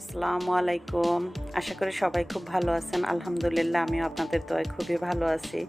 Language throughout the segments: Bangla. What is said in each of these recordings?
আসসালামু আলাইকুম। আশা করি সবাই খুব ভালো আছেন। আলহামদুলিল্লাহ, আমিও আপনাদের দোয়ায় খুবই ভালো আছি।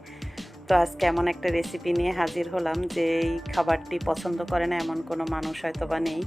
তো আজকে এমন একটা রেসিপি নিয়ে হাজির হলাম যে, এই খাবারটি পছন্দ করে না এমন কোনো মানুষ হয়তো বা নেই।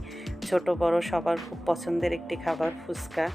ছোট, বড়, সবার খুব পছন্দের একটি খাবার ফুচকা।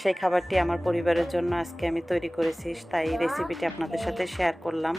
সেই খাবারটি আমার পরিবারের জন্য আজকে আমি তৈরি করেছি, তাই রেসিপিটি আপনাদের সাথে শেয়ার করলাম।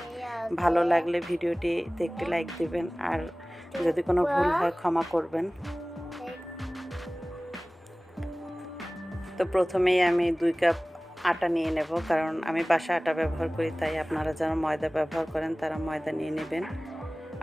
ভালো লাগলে ভিডিওটিতে একটি লাইক দিবেন, আর যদি কোনো ভুল হয় ক্ষমা করবেন। তো প্রথমেই আমি দুই কাপ আটা নিয়ে নেব, কারণ আমি বাসা আটা ব্যবহার করি, তাই আপনারা যারা ময়দা ব্যবহার করেন তারা ময়দা নিয়ে নেবেন।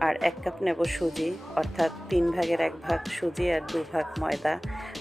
আর এক কাপ নেব সুজি, অর্থাৎ তিন ভাগের এক ভাগ সুজি আর দু ভাগ ময়দা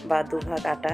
বা দু ভাগ আটা।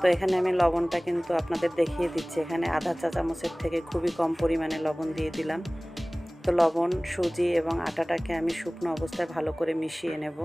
তো এখানে আমি লবণটা কিন্তু আপনাদের দেখিয়ে দিচ্ছি, এখানে আধা চা চামচের থেকে খুবই কম পরিমাণে লবণ দিয়ে দিলাম। তো লবণ, সুজি এবং আটাটাকে আমি শুকনো অবস্থায় ভালো করে মিশিয়ে নেব।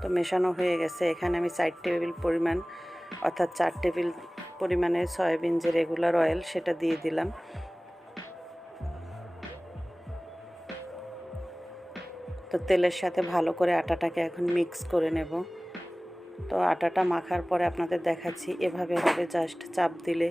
তো মেশানো হয়ে গেছে। এখানে আমি চার টেবিল পরিমাণ, অর্থাৎ চার টেবিল পরিমাণে সয়াবিন যে রেগুলার অয়েল সেটা দিয়ে দিলাম। তো তেলের সাথে ভালো করে আটাটাকে এখন মিক্স করে নেব। তো আটাটা মাখার পরে আপনাদের দেখাচ্ছি, এভাবে হবে জাস্ট চাপ দিলে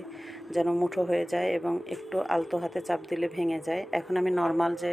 যেন মুঠো হয়ে যায় এবং একটু আলতো হাতে চাপ দিলে ভেঙে যায়। এখন আমি নর্মাল যে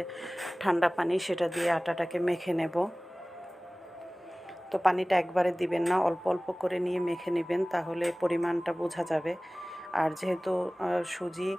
ঠান্ডা পানি সেটা দিয়ে আটাটাকে মেখে নেব। তো পানিটা একবারে দিবেন না, অল্প অল্প করে নিয়ে মেখে নেবেন তাহলে পরিমাণটা বোঝা যাবে। আর যেহেতু সুজি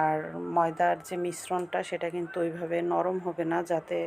আর ময়দার যে মিশ্রণটা সেটা কিন্তু ওইভাবে নরম হবে না যাতে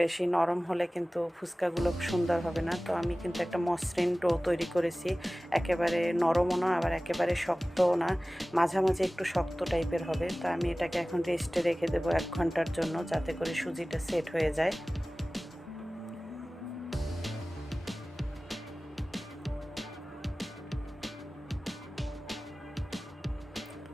বেশি নরম হলে কিন্তু ফুচকাগুলো সুন্দর হবে না। তো আমি কিন্তু একটা মসৃণ ডো তৈরি করেছি, একেবারে নরমও না, আবার একেবারে শক্তও না, মাঝামাঝি একটু শক্ত টাইপের হবে। তো আমি এটাকে এখন রেস্টে রেখে দেবো এক ঘণ্টার জন্য যাতে করে সুজিটা সেট হয়ে যায়।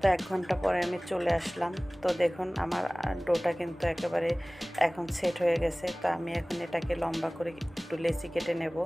তো এক ঘণ্টা পরে আমি চলে আসলাম। তো দেখুন, আমার ডোটা কিন্তু একেবারে এখন সেট হয়ে গেছে। তো আমি এখন এটাকে লম্বা করে একটু লেচি কেটে নেব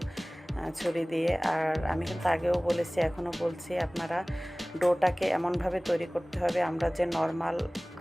ছুরি দিয়ে। আর আমি কিন্তু আগেও বলেছি, এখনও বলছি, আপনারা ডোটাকে এমনভাবে তৈরি করতে হবে, আমরা যে নর্মাল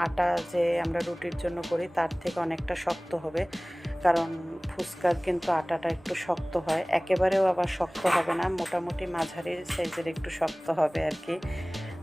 আটা যে আমরা রুটির জন্য করি, তার থেকে অনেকটা শক্ত হবে। কারণ ফুচকার কিন্তু আটাটা একটু শক্ত হয়, একেবারেও আবার শক্ত হবে না, মোটামুটি মাঝারি সাইজের একটু শক্ত হবে আর কি।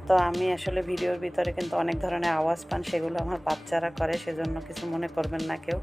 তো আমি আসলে ভিডিওর ভিতরে কিন্তু অনেক ধরনের আওয়াজ পান, সেগুলো আমার বাচ্চারা করে, সেজন্য কিছু মনে করবেন না কেউ।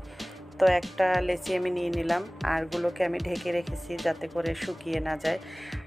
তো একটা লেচি আমি নিয়ে নিলাম, আরগুলোকে আমি ঢেকে রেখেছি যাতে করে শুকিয়ে না যায়।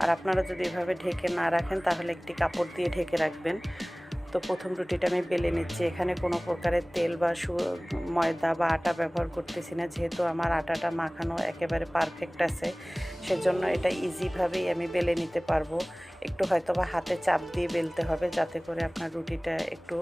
আর আপনারা যদি এভাবে ঢেকে না রাখেন, তাহলে একটি কাপড় দিয়ে ঢেকে রাখবেন। তো প্রথম রুটিটা আমি বেলে নিচ্ছি। এখানে কোনো প্রকারের তেল বা ময়দা বা আটা ব্যবহার করতেছি না। যেহেতু আমার আটাটা মাখানো একেবারে পারফেক্ট আছে, সেজন্য এটা ইজিভাবেই আমি বেলে নিতে পারব। একটু হয়তো বা হাতে চাপ দিয়ে বেলতে হবে যাতে করে আপনার রুটিটা একটু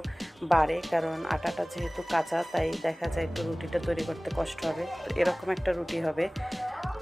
বাড়ে, কারণ আটাটা যেহেতু কাঁচা, তাই দেখা যায় একটু রুটিটা তৈরি করতে কষ্ট হবে। তো এরকম একটা রুটি হবে।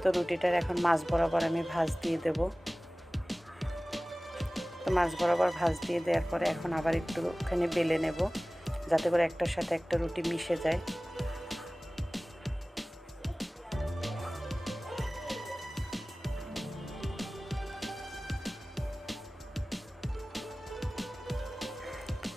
তো রুটিটার এখন মাছ বরাবর আমি ভাজ দিয়ে দেবো। তো মাছ বরাবর ভাজ দিয়ে দেওয়ার পরে এখন আবার একটুখানি বেলে নেব, যাতে করে একটার সাথে একটা রুটি মিশে যায়।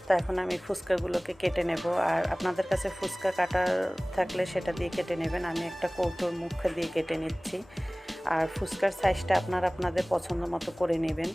তো এখন আমি ফুচকাগুলোকে কেটে নেব, আর আপনাদের কাছে ফুচকা কাটার থাকলে সেটা দিয়ে কেটে নেবেন। আমি একটা কৌটোর মুখ দিয়ে কেটে নিচ্ছি, আর ফুচকার সাইজটা আপনারা আপনাদের পছন্দ মতো করে নেবেন।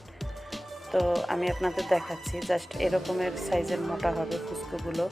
তো আমি আপনাদের দেখাচ্ছি জাস্ট এরকমের সাইজের মোটা হবে ফুচকাগুলো।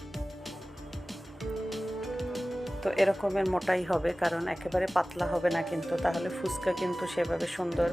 তো এরকমের মোটাই হবে, কারণ একেবারে পাতলা হবে না কিন্তু, তাহলে ফুচকা কিন্তু সেভাবে সুন্দর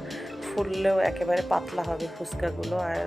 ফুললেও একেবারে পাতলা হবে ফুচকাগুলো। আর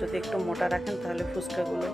যদি একটু মোটা রাখেন, তাহলে ফুচকাগুলো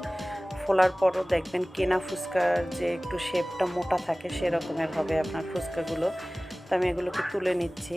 ফোলার পরও দেখবেন কেনা ফুচকার যে একটু শেপটা মোটা থাকে, সেরকমের হবে আপনার ফুচকাগুলো। তো আমি এগুলোকে তুলে নিচ্ছি।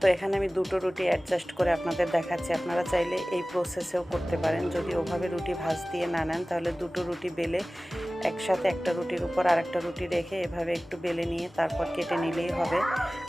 তো এখানে আমি দুটো রুটি অ্যাডজাস্ট করে আপনাদের দেখাচ্ছি। আপনারা চাইলে এই প্রসেসেও করতে পারেন। যদি ওভাবে রুটি ভাজ দিয়ে না নেন, তাহলে দুটো রুটি বেলে একসাথে একটা রুটির উপর আর একটা রুটি রেখে এভাবে একটু বেলে নিয়ে তারপর কেটে নিলেই হবে।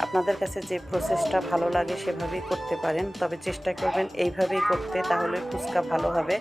আপনাদের কাছে যে প্রসেসটা ভালো লাগে সেভাবেই করতে পারেন। তবে চেষ্টা করবেন এইভাবেই করতে, তাহলে ফুচকা ভালো হবে।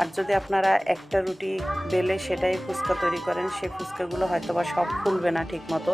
আর যদি আপনারা একটা রুটি বেলে সেটাই ফুচকা তৈরি করেন, সেই ফুচকাগুলো হয়তো বা সব ফুলবে না ঠিক মতো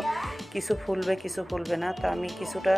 কিছু ফুলবে কিছু ফুলবে না। তো আমি কিছুটা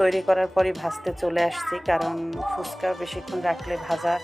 তৈরি করার পরই ভাজতে চলে আসছি, কারণ ফুচকা বেশিক্ষণ রাখলে ভাজা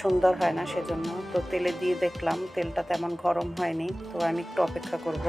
সুন্দর হয় না, সেজন্য তো তেলে দিয়ে দেখলাম তেলটা তেমন গরম হয়নি, তো আমি একটু অপেক্ষা করব।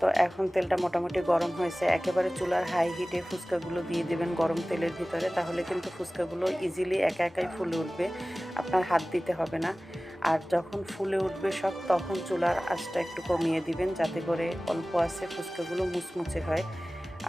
তো এখন তেলটা মোটামুটি গরম হয়েছে, একেবারে চুলার হাই হিটে ফুচকাগুলো দিয়ে দেবেন গরম তেলের ভিতরে, তাহলে কিন্তু ফুচকাগুলো ইজিলি একা একাই ফুলে উঠবে, আপনার হাত দিতে হবে না। আর যখন ফুলে উঠবে সব, তখন চুলার আঁচটা একটু কমিয়ে দিবেন, যাতে করে অল্প আছে, ফুচকাগুলো মুচমুচে হয়।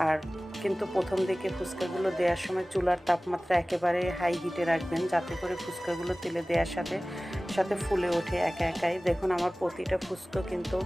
আর কিন্তু প্রথম দিকে ফুচকাগুলো দেওয়ার সময় চুলার তাপমাত্রা একেবারে হাই হিটে রাখবেন, যাতে করে ফুচকাগুলো তেলে দেওয়ার সাথে সাথে ফুলে ওঠে একা একাই। দেখুন, আমার প্রতিটা ফুচকা কিন্তু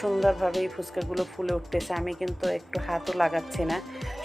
সুন্দরভাবে এই ফুচকাগুলো ফুলে উঠতেছে। আমি কিন্তু একটু হাতও লাগাচ্ছি না।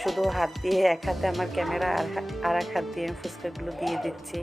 শুধু হাত দিয়ে, এক হাতে আমার ক্যামেরা আর আর এক হাত দিয়ে আমি ফুচকাগুলো দিয়ে দিচ্ছি।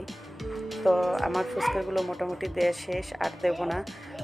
তো আমার ফুচকাগুলো মোটামুটি দেয়া শেষ, আর দেবো না।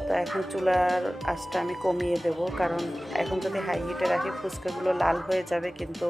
তো এখন চুলার আঁচটা আমি কমিয়ে দেব। কারণ এখন যদি হাই হিটে রাখি, ফুচকাগুলো লাল হয়ে যাবে কিন্তু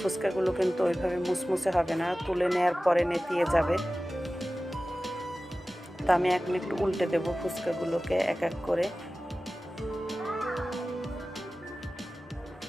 ফুচকাগুলো কিন্তু ওইভাবে মুসমুসে হবে না। তুলে নেওয়ার পরে নেতিয়ে যাবে। তো আমি এখন একটু উল্টে দেব ফুচকাগুলোকে এক এক করে।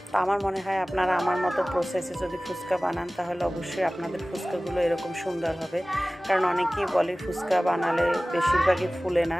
তো আমার মনে হয় আপনারা আমার মতো প্রসেসে যদি ফুচকা বানান, তাহলে অবশ্যই আপনাদের ফুচকাগুলো এরকম সুন্দর হবে। কারণ অনেকেই বলে ফুচকা বানালে বেশিরভাগই ফুলে না।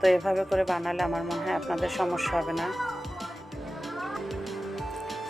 তো এভাবে করে বানালে আমার মনে হয় আপনাদের সমস্যা হবে না।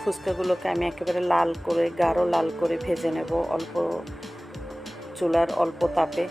ফুচকাগুলোকে আমি একেবারে লাল করে, গাঢ় লাল করে ভেজে নেব অল্প চুলার অল্প তাপে।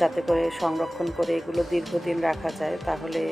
যাতে করে সংরক্ষণ করে এগুলো দীর্ঘদিন রাখা যায়, তাহলে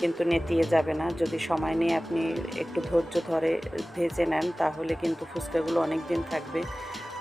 কিন্তু নেতিয়ে যাবে না। যদি সময় নিয়ে আপনি একটু ধৈর্য ধরে ভেজে নেন, তাহলে কিন্তু ফুচকাগুলো অনেক দিন থাকবে।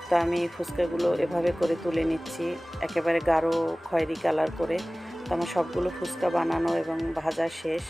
তো আমি ফুচকাগুলো এভাবে করে তুলে নিচ্ছি, একেবারে গাঢ় খয়েরি কালার করে। তো আমার সবগুলো ফুচকা বানানো এবং ভাজা শেষ।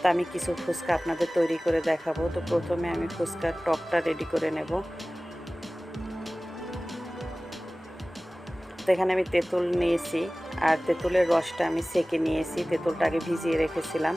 তো আমি কিছু ফুচকা আপনাদের তৈরি করে দেখাবো। তো প্রথমে আমি ফুচকার টকটা রেডি করে নেব। তো এখানে আমি তেঁতুল নিয়েছি আর তেঁতুলের রসটা আমি সেকে নিয়েছি, তেঁতুলটা আগে ভিজিয়ে রেখেছিলাম।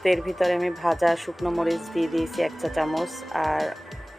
তো এর ভিতরে আমি ভাজা শুকনো মরিচ দিয়ে দিয়েছি এক চা চামচ আর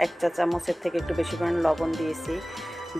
এক চা চামচের থেকে একটু বেশি পরিমাণ লবণ দিয়েছি।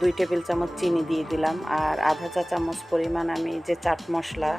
দুই টেবিল চামচ চিনি দিয়ে দিলাম আর আধা চা চামচ পরিমাণ আমি যে চাট মশলা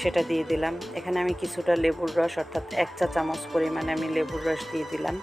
সেটা দিয়ে দিলাম। এখানে আমি কিছুটা লেবুর রস অর্থাৎ এক চা চামচ পরিমাণে আমি লেবুর রস দিয়ে দিলাম।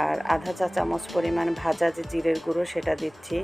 আর আধা চা চামচ পরিমাণ ভাজা যে জিরের গুঁড়ো সেটা দিচ্ছি।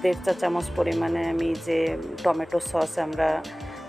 দেড় চা চামচ পরিমাণে আমি যে টমেটো সস আমরা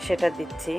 সেটা দিচ্ছি।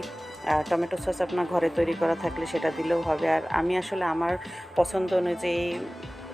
আর টমেটো সস আপনার ঘরে তৈরি করা থাকলে সেটা দিলেও হবে। আর আমি আসলে আমার পছন্দ অনুযায়ী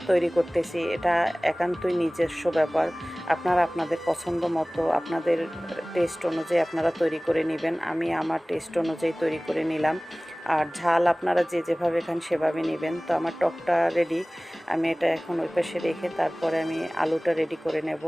তৈরি করতেছি। এটা একান্তই নিজস্ব ব্যাপার। আপনারা আপনাদের পছন্দ মতো আপনাদের টেস্ট অনুযায়ী আপনারা তৈরি করে নেবেন। আমি আমার টেস্ট অনুযায়ী তৈরি করে নিলাম। আর ঝাল আপনারা যে যেভাবে খান সেভাবে নেবেন। তো আমার টকটা রেডি আমি এটা এখন ওই পাশে রেখে তারপরে আমি আলুটা রেডি করে নেব।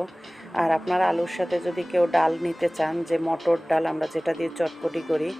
আর আপনারা আলুর সাথে যদি কেউ ডাল নিতে চান, যে মটর ডাল আমরা যেটা দিয়ে চটপটি করি,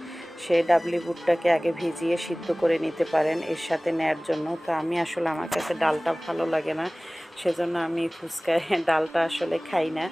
সেই ডাবলি বুটটাকে আগে ভিজিয়ে সিদ্ধ করে নিতে পারেন এর সাথে নেয়ার জন্য। তো আমি আসলে আমার কাছে ডালটা ভালো লাগে না, সেজন্য আমি ফুচকায় ডালটা আসলে খাই না।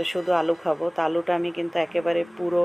তো শুধু আলু খাব। তো আলুটা আমি কিন্তু একেবারে পুরো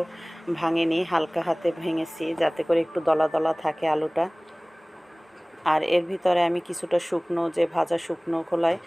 ভাঙেনি, হালকা হাতে ভেঙেছি, যাতে করে একটু দলা দলা থাকে আলুটা। আর এর ভিতরে আমি কিছুটা শুকনো যে ভাজা শুকনো খোলায়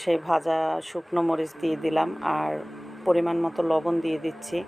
সেই ভাজা শুকনো মরিচ দিয়ে দিলাম আর পরিমাণ মতো লবণ দিয়ে দিচ্ছি।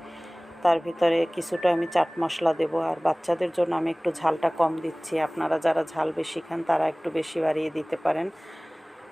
তার ভিতরে কিছুটা আমি চাট মশলা দেবো আর বাচ্চাদের জন্য আমি একটু ঝালটা কম দিচ্ছি। আপনারা যারা ঝাল বেশি খান, তারা একটু বেশি বাড়িয়ে দিতে পারেন।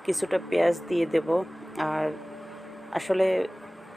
কিছুটা পেঁয়াজ দিয়ে দেব। আর আসলে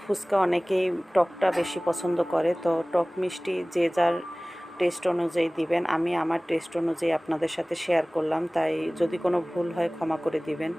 ফুচকা অনেকেই টকটা বেশি পছন্দ করে, তো টক মিষ্টি যে যার টেস্ট অনুযায়ী দিবেন। আমি আমার টেস্ট অনুযায়ী আপনাদের সাথে শেয়ার করলাম, তাই যদি কোনো ভুল হয় ক্ষমা করে দিবেন।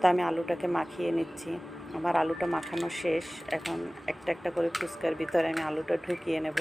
তা আমি আলুটাকে মাখিয়ে নিচ্ছি। আমার আলুটা মাখানো শেষ। এখন একটা একটা করে ফুচকার ভিতরে আমি আলুটা ঢুকিয়ে নেব।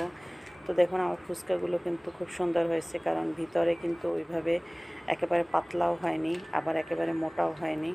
তো দেখুন, আমার ফুচকাগুলো কিন্তু খুব সুন্দর হয়েছে, কারণ ভিতরে কিন্তু ওইভাবে একেবারে পাতলাও হয়নি, আবার একেবারে মোটাও হয়নি।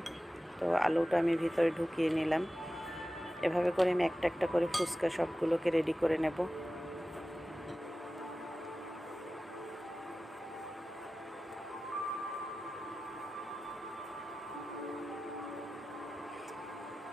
তো আলুটা আমি ভিতরে ঢুকিয়ে নিলাম। এভাবে করে আমি একটা একটা করে ফুচকা সবগুলোকে রেডি করে নেব।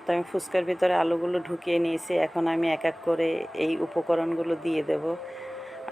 তো আমি ফুচকার ভিতরে আলুগুলো ঢুকিয়ে নিয়েছি, এখন আমি এক এক করে এই উপকরণগুলো দিয়ে দেব।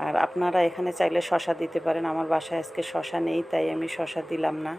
আর আপনারা এখানে চাইলে শশা দিতে পারেন, আমার বাসায় আজকে শশা নেই, তাই আমি শশা দিলাম না।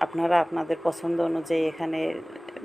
আপনারা আপনাদের পছন্দ অনুযায়ী এখানে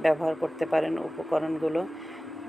ব্যবহার করতে পারেন উপকরণগুলো।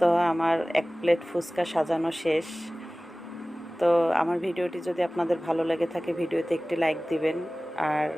তো আমার এক প্লেট ফুচকা সাজানো শেষ। তো আমার ভিডিওটি যদি আপনাদের ভালো লেগে থাকে, ভিডিওতে একটি লাইক দিবেন। আর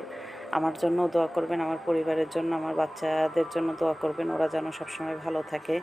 আমার জন্য দোয়া করবেন, আমার পরিবারের জন্য, আমার বাচ্চাদের জন্য দোয়া করবেন, ওরা যেন সবসময় ভালো থাকে।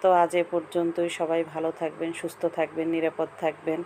তো আজ এ পর্যন্তই। সবাই ভালো থাকবেন, সুস্থ থাকবেন, নিরাপদ থাকবেন।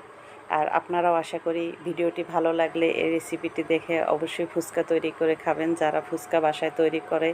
আর আপনারাও আশা করি ভিডিওটি ভালো লাগলে এই রেসিপিটি দেখে অবশ্যই ফুচকা তৈরি করে খাবেন। যারা ফুচকা বাসায় তৈরি করে,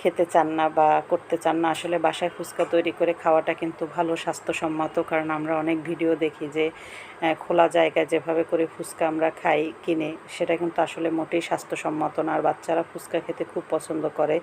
খেতে চান না বা করতে চান না, আসলে বাসায় ফুচকা তৈরি করে খাওয়াটা কিন্তু ভালো স্বাস্থ্যসম্মত। কারণ আমরা অনেক ভিডিও দেখি যে খোলা জায়গায় যেভাবে করে ফুচকা আমরা খাই, কিনে, সেটা কিন্তু আসলে মোটেই স্বাস্থ্যসম্মত না। আর বাচ্চারা ফুচকা খেতে খুব পছন্দ করে।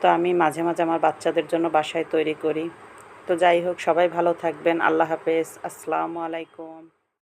তো আমি মাঝে মাঝে আমার বাচ্চাদের জন্য বাসায় তৈরি করি। তো যাই হোক, সবাই ভালো থাকবেন। আল্লাহ হাফেজ। আসসালামু আলাইকুম।